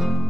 you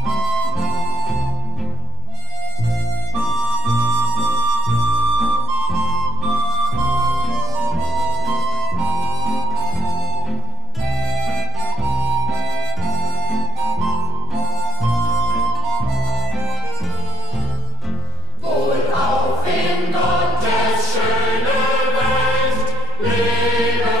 Savior.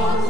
Oh.